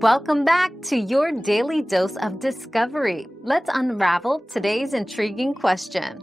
Welcome back to your daily dose of discovery. Let's unravel today's intriguing question.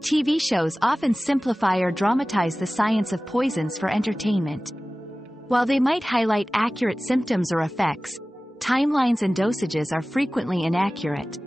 TV shows often simplify or dramatize the science of poisons for entertainment. While they might highlight accurate symptoms or effects, timelines and dosages are frequently inaccurate.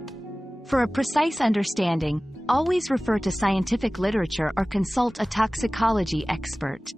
For a precise understanding, always refer to scientific literature or consult a toxicology expert.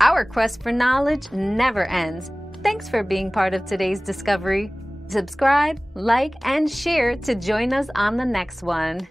Our quest for knowledge never ends. Thanks for being part of today's discovery. Subscribe, like, and share to join us on the next one.